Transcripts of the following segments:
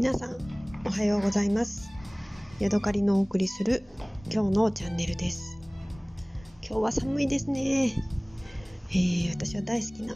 皆さんおはようございます。ヤドカリのお送りする今日のチャンネルです。今日は寒いですね、えー、私は大好きな、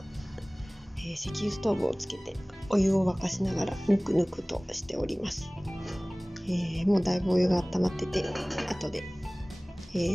えー、石油ストーブをつけてお湯を沸かしながらぬくぬくとしております、えー、もうだいぶお湯が温まってて後で、え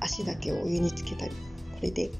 足だけをお湯につけたりこれで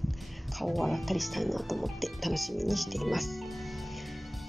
顔を洗ったりしたいなと思って楽しみにしています。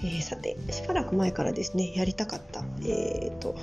えー、さてしばらく前からですねやりたかった、えーと、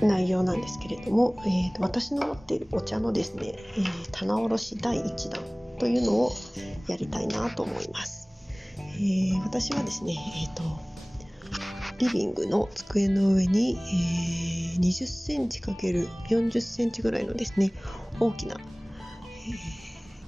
内容なんですけれども、えーと、私の持っているお茶のですね、えー、棚卸し第1弾というのをやりたいなと思います。えー、私はですね、えーと、リビングの机の上に、えー、20センチ ×40 センチぐらいのですね大きな、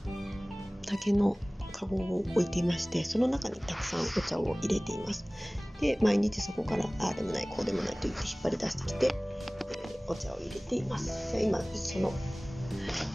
えー、竹のカゴを置いていましてその中にたくさんお茶を入れています。で毎日そこからああでもないこうでもないと言って引っ張り出してきて、えー、お茶を入れています。で今その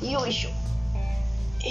よいしょ。え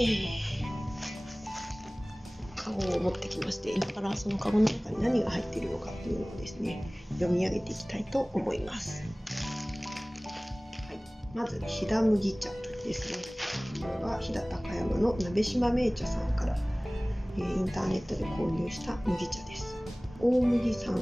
ー、カゴを持ってきまして今からそのカゴの中に何が入っているのかというのをですね読み上げていきたいと思います、はい、まずひだ麦茶ですね。これは飛騨高山の鍋島名茶さんからインターネットで購入した麦茶です。大麦産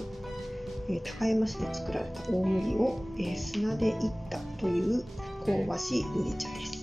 高山市で作られた大麦を砂でいったという香ばしい麦茶です。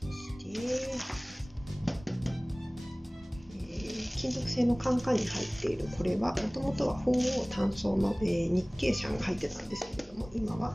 そして金属製のカンカンに入っているこれはもともとは鳳凰単層の、日経車が入ってたんですけれども今は、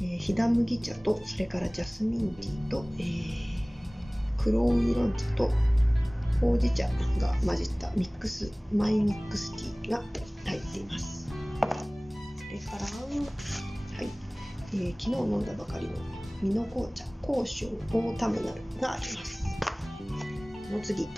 えー、飛騨麦茶とそれからジャスミンティーと、えー黒ウーロン茶とほうじ茶が混じったミックスマイミックスティーが入っています。それから、はい。えー、昨日飲んだばかりの美濃紅茶甲春オータムナルがあります。その次、はい、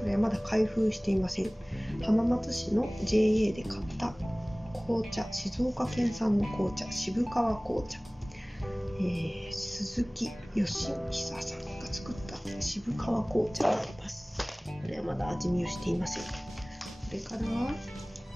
これはまだ開封していません。浜松市の JA で買った紅茶静岡県産の紅茶渋川紅茶、えー、鈴木義久さん渋川紅茶があります。これはまだ味見をしていません。それからは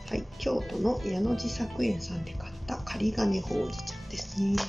はい、京都の矢野寺作園さんで買った仮金ほうじ茶ですね。それ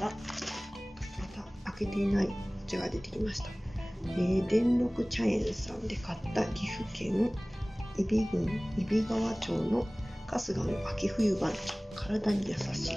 からまた開けていないお茶が出てきました、えー、電力茶園さんで買った岐阜県揖斐郡揖斐川町の春日の秋冬番茶。体に優しい。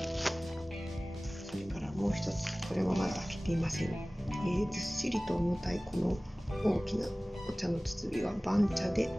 それからもう一つ。これはまだ開けていません。えー、ずっしりと重たいこの大きなお茶の包みは番茶で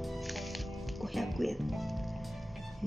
500円、え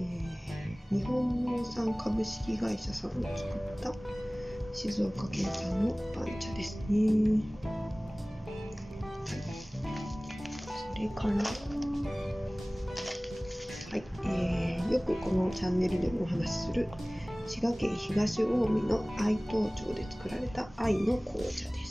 ー、日本農産株式会社さんの作った静岡県産の番茶ですね、それからはい、えー、よくこのチャンネルでもお話しする滋賀県東近江の愛東町で作られた愛の紅茶です。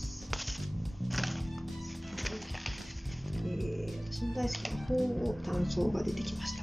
大好きな鳳凰単層が出てきました、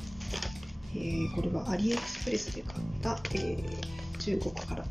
えー、これはアリエクスプレスで買った、えー、中国から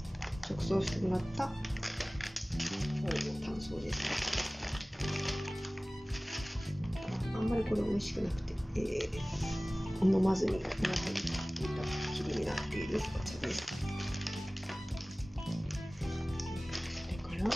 直送してもらった鳳凰単層です。あんまりこれ美味しくなくて、えー、飲まずにお腹に入っていた霧になっているお茶です。それから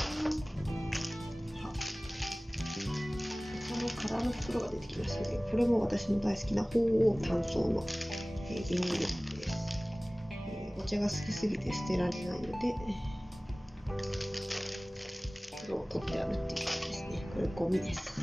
空の袋が出てきましたね。これも私の大好きな鳳凰単層の、えー、ビニールです、えー、お茶が好きすぎて捨てられないので、袋を取ってあるっていう感じですね。これゴミです。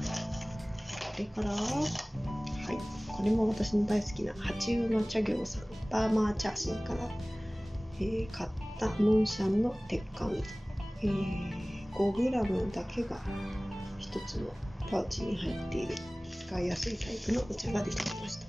それから、はい、これも私の大好きな八馬茶業さん、バーマーチャーシンから、えー、買ったノンシャンの鉄管、えー、5g だけが1つのパウチに入っている使いやすいタイプのお茶が出てきました。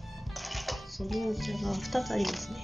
そのお茶が2つありますね。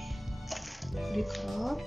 それから、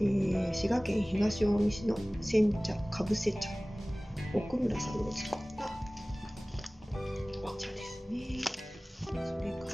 えー、滋賀県東近江市の煎茶かぶせ茶。奥村さんの作ったお茶ですね。それから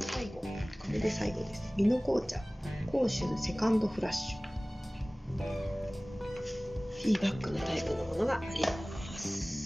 最後これで最後です。美濃紅茶甲州セカンドフラッシュ。ティーバッグのタイプのものがあります。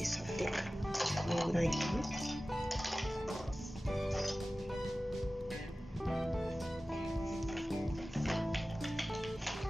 てさてこのぐらいかな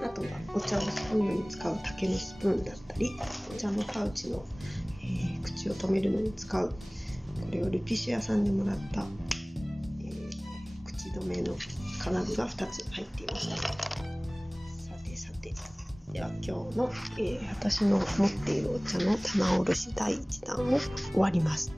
あとはお茶をすくうのに使う竹のスプーンだったりお茶のパウチの、えー、口を留めるのに使うこれはルピシアさんでもらった、えー、口止めの金具が2つ入っていました。では今日の、えー、私の持っているお茶の棚卸し第1弾を終わります。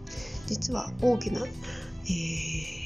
実は大きな、えー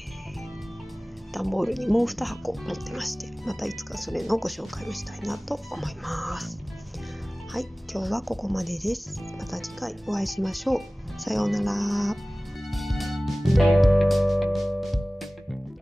段ボールにもう2箱持ってましてまたいつかそれのご紹介をしたいなと思います。はい今日はここまでです。また次回お会いしましょう。さようなら。